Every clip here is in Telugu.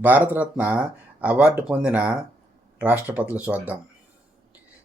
భారతరత్న అవార్డు పొందిన రాష్ట్రపతులు చూద్దాం.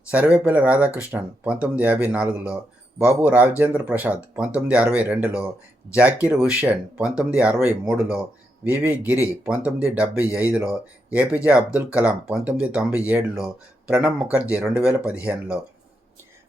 సర్వేపల్లి రాధాకృష్ణన్ పంతొమ్మిది యాభై నాలుగులో బాబు రాజేంద్ర ప్రసాద్ పంతొమ్మిది అరవై రెండులో జాకీర్ హుషేన్ పంతొమ్మిది అరవై మూడులో వివి గిరి పంతొమ్మిది డెబ్బై ఐదులో ఏపీజే అబ్దుల్ కలాం పంతొమ్మిది తొంభై ఏడులో ప్రణబ్ ముఖర్జీ రెండు వేల పదిహేనులో.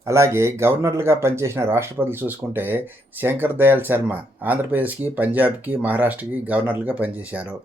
అలాగే గవర్నర్లుగా పనిచేసిన రాష్ట్రపతులు చూసుకుంటే శంకర్ దయాల్ శర్మ ఆంధ్రప్రదేశ్కి పంజాబ్కి మహారాష్ట్రకి గవర్నర్లుగా పనిచేశారు.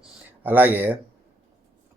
అలాగే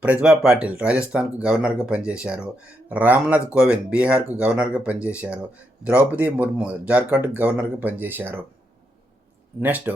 ప్రతిభా పాటిల్ రాజస్థాన్కు గవర్నర్గా పనిచేశారు. రామ్నాథ్ కోవింద్ బీహార్కు గవర్నర్గా పనిచేశారు. ద్రౌపది ముర్ము జార్ఖండ్కు గవర్నర్గా పనిచేశారు. నెక్స్ట్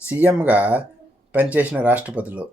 సీఎంగా పనిచేసిన రాష్ట్రపతులు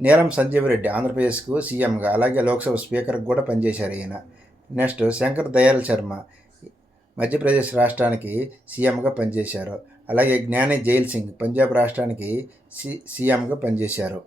నీలం సంజీవ్ రెడ్డి ఆంధ్రప్రదేశ్కు సీఎంగా అలాగే లోక్సభ స్పీకర్కి కూడా పనిచేశారు ఈయన. నెక్స్ట్ శంకర్ దయాల్ శర్మ మధ్యప్రదేశ్ రాష్ట్రానికి సీఎంగా పనిచేశారు. అలాగే జ్ఞాని జైల్ సింగ్ పంజాబ్ రాష్ట్రానికి సి సీఎంగా పనిచేశారు.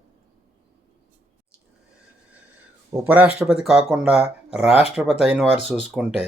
ఉపరాష్ట్రపతి కాకుండా రాష్ట్రపతి అయిన వారు చూసుకుంటే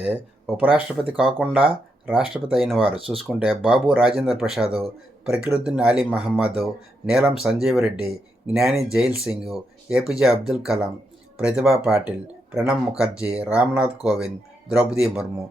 ఉపరాష్ట్రపతి కాకుండా రాష్ట్రపతి అయిన వారు చూసుకుంటే బాబు రాజేంద్ర ప్రసాద్ ప్రకృతిన్ అలీ మహమ్మద్ నీలం సంజీవ్ రెడ్డి జ్ఞాని జైల్ సింగ్ ఏపీజే అబ్దుల్ కలాం ప్రతిభా పాటిల్ ప్రణబ్ ముఖర్జీ రామ్నాథ్ కోవింద్ ద్రౌపది ముర్ము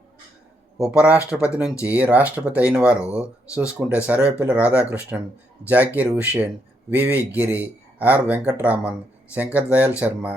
ఉపరాష్ట్రపతి నుంచి రాష్ట్రపతి అయిన వారు చూసుకుంటే సర్వేపల్లి రాధాకృష్ణన్ జాకీర్ హుషేన్ వివి గిరి ఆర్ వెంకట్రామన్ శంకర్ దయాల్ శర్మ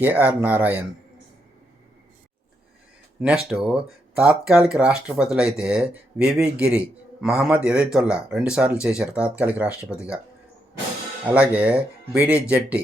కేఆర్ నారాయణ్. నెక్స్ట్ తాత్కాలిక రాష్ట్రపతులు అయితే వివి గిరి మహమ్మద్ ఎదైతుల్లా రెండుసార్లు చేశారు తాత్కాలిక రాష్ట్రపతిగా. అలాగే బీడీ జట్టి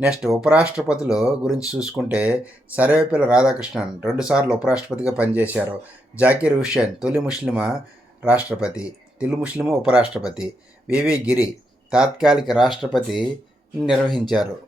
నెక్స్ట్ ఉపరాష్ట్రపతులు గురించి చూసుకుంటే సర్వేపల్లి రాధాకృష్ణన్ రెండుసార్లు ఉపరాష్ట్రపతిగా పనిచేశారు. జాకీర్ హుస్సేన్ తొలి ముస్లిమ రాష్ట్రపతి తొలి ముస్లిమ ఉపరాష్ట్రపతి. వివి గిరి తాత్కాలిక రాష్ట్రపతి నిర్వహించారు.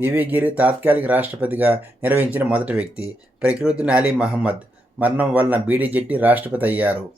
వివి గిరి తాత్కాలిక రాష్ట్రపతిగా నిర్వహించిన మొదటి వ్యక్తి ప్రకృతిని అలీ మహమ్మద్. మరణం వలన బీడీ జట్టి రాష్ట్రపతి అయ్యారు.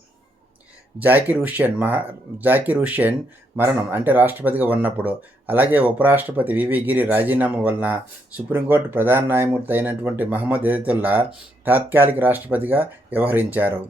జాకిర్ హుషేన్ మహా జాకిర్ హుషేన్ మరణం అంటే రాష్ట్రపతిగా ఉన్నప్పుడు. అలాగే ఉపరాష్ట్రపతి వివి గిరి రాజీనామా వలన సుప్రీంకోర్టు ప్రధాన న్యాయమూర్తి అయినటువంటి మహమ్మద్ ఎదుతుల్లా తాత్కాలిక రాష్ట్రపతిగా వ్యవహరించారు.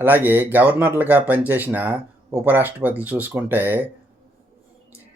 అలాగే గవర్నర్లుగా పనిచేసిన ఉపరాష్ట్రపతులు చూసుకుంటే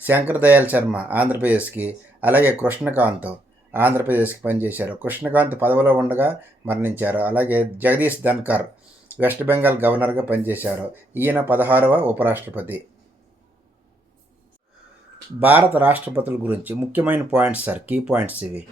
శంకర్ దయాల్ శర్మ ఆంధ్రప్రదేశ్కి అలాగే కృష్ణకాంత్ ఆంధ్రప్రదేశ్కి పనిచేశారు. కృష్ణకాంత్ పదవిలో ఉండగా మరణించారు. అలాగే జగదీష్ ధన్కర్ వెస్ట్ బెంగాల్ గవర్నర్గా పనిచేశారు. ఈయన పదహారవ ఉపరాష్ట్రపతి. భారత రాష్ట్రపతుల గురించి ముఖ్యమైన పాయింట్స్ సార్ కీ పాయింట్స్ ఇవి.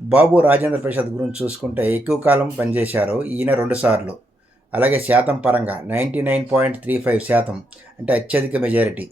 బాబు రాజేంద్ర ప్రసాద్ గురించి చూసుకుంటే ఎక్కువ కాలం పనిచేశారు ఈయన రెండుసార్లు అలాగే శాతం పరంగా ninety nine point three five శాతం అంటే అత్యధిక మెజారిటీ.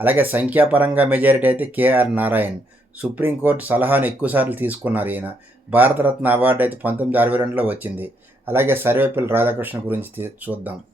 అలాగే సంఖ్యాపరంగా మెజారిటీ అయితే కేఆర్ నారాయణ్. సుప్రీంకోర్టు సలహాను ఎక్కువసార్లు తీసుకున్నారు ఈయన. భారతరత్న అవార్డు అయితే పంతొమ్మిది అరవై రెండులో వచ్చింది. అలాగే సర్వేపల్లి రాధాకృష్ణ గురించి చూద్దాం.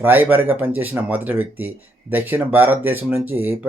రాయబారిగా పనిచేసిన మొదటి వ్యక్తి దక్షిణ భారతదేశం నుంచి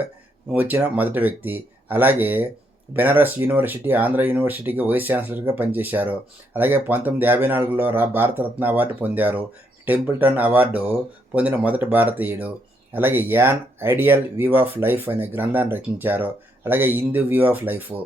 వచ్చిన మొదటి వ్యక్తి అలాగే బెనారస్ యూనివర్సిటీ ఆంధ్ర యూనివర్సిటీకి వైస్ ఛాన్సలర్గా పనిచేశారు. అలాగే పంతొమ్మిది యాభై నాలుగులో రా భారతరత్న అవార్డు పొందారు. టెంపుల్టన్ అవార్డు పొందిన మొదటి భారతీయుడు. అలాగే an ideal view of life అనే గ్రంథాన్ని రచించారు. అలాగే Hindu view of life.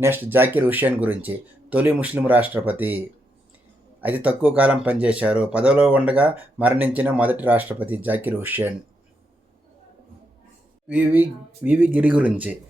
Next Zakir Hussain గురించి. తొలి ముస్లిం రాష్ట్రపతి. అతి తక్కువ కాలం పనిచేశారు. పదవిలో ఉండగా మరణించిన మొదటి రాష్ట్రపతి జాకిర్ హుస్సేన్. వివి వివి గిరి గురించి.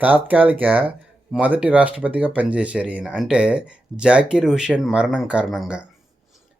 తాత్కాలిక మొదటి రాష్ట్రపతిగా పనిచేశారు ఈయన. అంటే జాకిర్ హుస్సేన్ మరణం కారణంగా.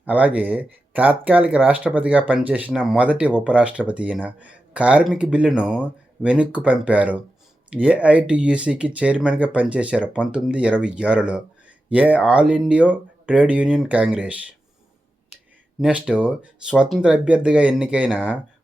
అలాగే తాత్కాలిక రాష్ట్రపతిగా పనిచేసిన మొదటి ఉపరాష్ట్రపతి ఈయన. కార్మిక బిల్లును వెనుక్కు పంపారు. ఏఐటియుసికి చైర్మన్గా పనిచేశారు పంతొమ్మిది ఇరవై ఆరులో. A All India Trade Union Congress. Next స్వతంత్ర అభ్యర్థిగా ఎన్నికైన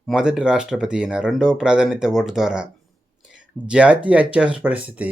మొదటి రాష్ట్రపతి ఈయన రెండవ ప్రాధాన్యత ఓటు ద్వారా జాతీయ అత్యవసర పరిస్థితి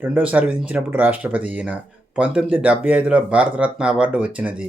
రెండవసారి విధించినప్పుడు రాష్ట్రపతి ఈయన పంతొమ్మిది డెబ్బై ఐదులో భారతరత్న అవార్డు వచ్చినది.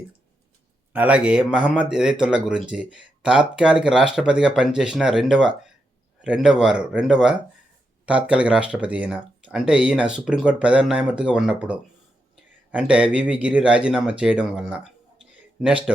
అలాగే మహమ్మద్ ఎదైతుల్లా గురించి తాత్కాలిక రాష్ట్రపతిగా పనిచేసిన రెండవ రెండవ వారు రెండవ తాత్కాలిక రాష్ట్రపతి ఈయన అంటే ఈయన సుప్రీంకోర్టు ప్రధాన న్యాయమూర్తిగా ఉన్నప్పుడు. అంటే వివి గిరి రాజీనామా చేయడం వలన. నెక్స్ట్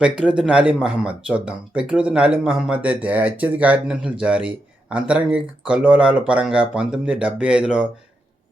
ఫక్రుద్దీన్ అలీం మహమ్మద్ చూద్దాం. ఫక్రుద్దీన్ అలీం మహమ్మద్ అయితే అత్యధిక ఆర్డినెన్స్లు జారీ అంతరంగిక కల్లోలాల పరంగా పంతొమ్మిది డెబ్బై ఐదులో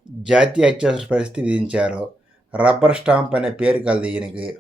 జాతీయ అత్యవసర పరిస్థితి విధించారు. రబ్బర్ స్టాంప్ అనే పేరు కలదు ఈయనకి.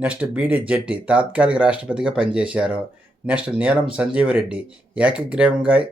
నెక్స్ట్ బీడి జట్టి తాత్కాలిక రాష్ట్రపతిగా పనిచేశారు. నెక్స్ట్ నీలం సంజీవరెడ్డి ఏకగ్రీవంగా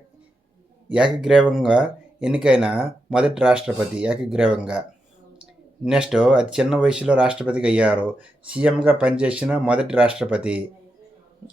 ఏకగ్రీవంగా ఎన్నికైన మొదటి రాష్ట్రపతి ఏకగ్రీవంగా. నెక్స్ట్ అతి చిన్న వయసులో రాష్ట్రపతిగా అయ్యారు. సీఎంగా పనిచేసిన మొదటి రాష్ట్రపతి.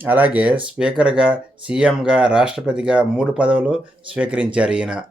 అలాగే స్పీకర్గా సీఎంగా రాష్ట్రపతిగా మూడు పదవులు స్వీకరించారు ఈయన.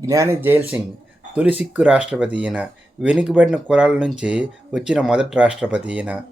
జ్ఞాని జైల్ సింగ్ తొలి సిక్కు రాష్ట్రపతి ఈయన. వెనుకబడిన కులాల నుంచి వచ్చిన మొదటి రాష్ట్రపతి ఈయన.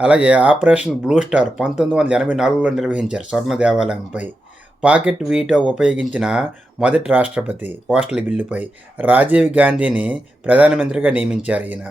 అలాగే ఆపరేషన్ బ్లూ స్టార్ పంతొమ్మిది వందల ఎనభై నాలుగులో నిర్వహించారు స్వర్ణ దేవాలయంపై. పాకెట్ వీటో ఉపయోగించిన మొదటి రాష్ట్రపతి పోస్టల్ బిల్లుపై రాజీవ్ గాంధీని ప్రధానమంత్రిగా నియమించారు ఈయన.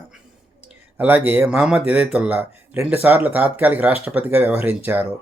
అలాగే మహమ్మద్ ఇదైతుల్లా రెండుసార్లు తాత్కాలిక రాష్ట్రపతిగా వ్యవహరించారు.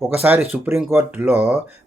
ఒకసారి సుప్రీంకోర్టులో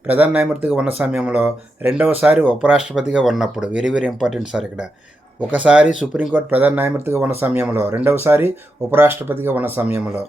ప్రధాన న్యాయమూర్తిగా ఉన్న సమయంలో రెండవసారి ఉపరాష్ట్రపతిగా ఉన్నప్పుడు వెరీ వెరీ ఇంపార్టెంట్ సార్ ఇక్కడ. ఒకసారి సుప్రీంకోర్టు ప్రధాన న్యాయమూర్తిగా ఉన్న సమయంలో రెండవసారి ఉపరాష్ట్రపతిగా ఉన్న సమయంలో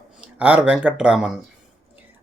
ఆర్ వెంకట్రామన్.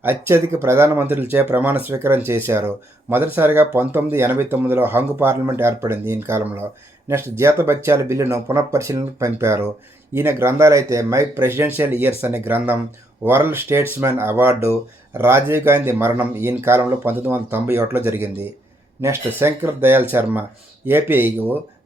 అత్యధిక ప్రధానమంత్రులచే ప్రమాణ స్వీకారం చేశారు. మొదటిసారిగా పంతొమ్మిది ఎనభై తొమ్మిదిలో హంగు పార్లమెంట్ ఏర్పడింది ఈయన కాలంలో. నెక్స్ట్ జీతభత్యాల బిల్లును పునఃపరిశీలనకు పంపారు. ఈయన గ్రంథాలైతే మై ప్రెసిడెన్షియల్ ఇయర్స్ అనే గ్రంథం world statesmen award Rajiv Gandhi మరణం ఈయన కాలంలో పంతొమ్మిది వందల తొంభై ఒకటిలో జరిగింది. నెక్స్ట్ శంకర్ దయాల్ శర్మ ఏపీ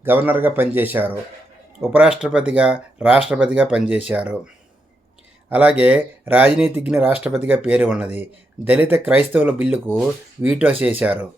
గవర్నర్గా పనిచేశారు. ఉపరాష్ట్రపతిగా రాష్ట్రపతిగా పనిచేశారు. అలాగే రాజనీతిజ్ఞ రాష్ట్రపతిగా పేరు ఉన్నది. దళిత క్రైస్తవుల బిల్లుకు వీటో చేశారు.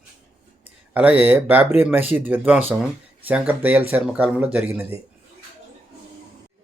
అలాగే బాబ్రీ మసీద్ విధ్వంసం శంకర్ దయాల్ శర్మ కాలంలో జరిగినది.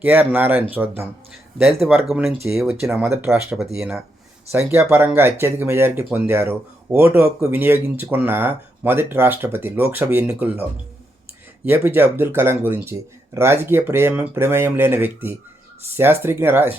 కేఆర్ నారాయణ చూద్దాం దళిత వర్గం నుంచి వచ్చిన మొదటి రాష్ట్రపతి ఈయన. సంఖ్యాపరంగా అత్యధిక మెజారిటీ పొందారు. ఓటు హక్కు వినియోగించుకున్న మొదటి రాష్ట్రపతి లోక్సభ ఎన్నికల్లో. ఏపీజే అబ్దుల్ కలాం గురించి. రాజకీయ ప్రేమ ప్రమేయం లేని వ్యక్తి. శాస్త్రజ్ఞ రా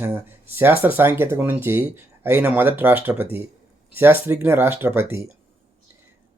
శాస్త్ర సాంకేతికం నుంచి అయిన మొదటి రాష్ట్రపతి. శాస్త్రజ్ఞ రాష్ట్రపతి.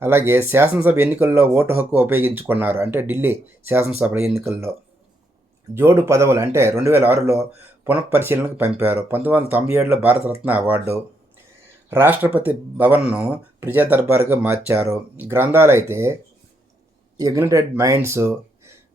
అలాగే శాసనసభ ఎన్నికల్లో ఓటు హక్కు ఉపయోగించుకున్నారు. అంటే ఢిల్లీ శాసనసభ ఎన్నికల్లో. జోడు పదవులు అంటే రెండు వేల ఆరులో పునఃపరిశీలనకు పంపారు. పంతొమ్మిది వందల తొంభై ఏడులో భారతరత్న అవార్డు. రాష్ట్రపతి భవన్ను ప్రజా దర్బారుగా మార్చారు. గ్రంథాలు అయితే ignited minds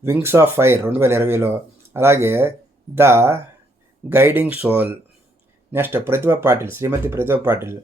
wings of fire రెండు వేల ఇరవైలో. అలాగే the guiding soul. Next Pratibha Patil Shrimati Pratibha Patil.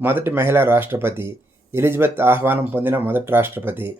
మొదటి మహిళా రాష్ట్రపతి. ఎలిజబెత్ ఆహ్వానం పొందిన మొదటి రాష్ట్రపతి.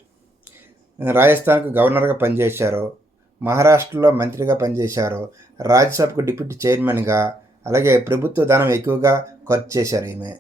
రాజస్థాన్కు గవర్నర్గా పనిచేశారు. మహారాష్ట్రలో మంత్రిగా పనిచేశారు. రాజ్యసభకు డిప్యూటీ చైర్మన్గా అలాగే ప్రభుత్వ ధనం ఎక్కువగా ఖర్చు చేశారు ఈమె.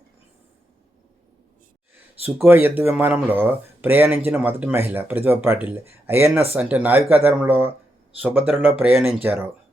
సుకో యుద్ధ విమానంలో ప్రయాణించిన మొదటి మహిళ ప్రతిభ పాటిల్. ఐఎన్ఎస్ అంటే నావికాదళంలో సుభద్రలో ప్రయాణించారు.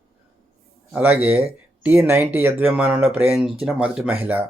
అలాగే టీ నైంటీ యుద్ధ విమానంలో ప్రయాణించిన మొదటి మహిళ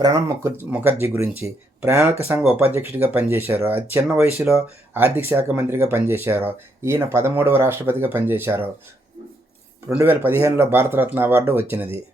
ప్రణబ్ ముఖర్ ముఖర్జీ గురించి. ప్రణాళిక సంఘ ఉపాధ్యక్షుడిగా పనిచేశారు. అది చిన్న వయసులో ఆర్థిక శాఖ మంత్రిగా పనిచేశారు. ఈయన పదమూడవ రాష్ట్రపతిగా పనిచేశారు. రెండు వేల పదిహేనులో భారతరత్న అవార్డు వచ్చినది.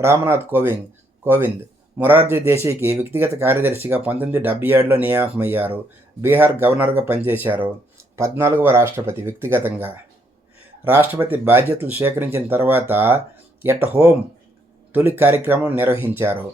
రామ్నాథ్ కోవింద్ కోవింద్ మొరార్జీ దేశీకి వ్యక్తిగత కార్యదర్శిగా పంతొమ్మిది డెబ్బై ఏడులో నియామకమయ్యారు. బీహార్ గవర్నర్గా పనిచేశారు. పద్నాలుగవ రాష్ట్రపతి వ్యక్తిగతంగా. రాష్ట్రపతి బాధ్యతలు స్వీకరించిన తర్వాత ఎట్ హోమ్ తొలి కార్యక్రమం నిర్వహించారు.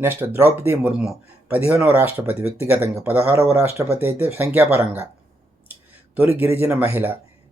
నెక్స్ట్ ద్రౌపది ముర్ము పదిహేనవ రాష్ట్రపతి వ్యక్తిగతంగా పదహారవ రాష్ట్రపతి అయితే సంఖ్యాపరంగా. తొలి గిరిజన మహిళ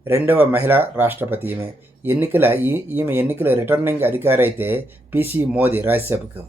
రెండవ మహిళా రాష్ట్రపతి ఈమె. ఎన్నికల ఈ ఈమె ఎన్నికల రిటర్నింగ్ అధికారి అయితే పిసి మోదీ రాజ్యసభకు.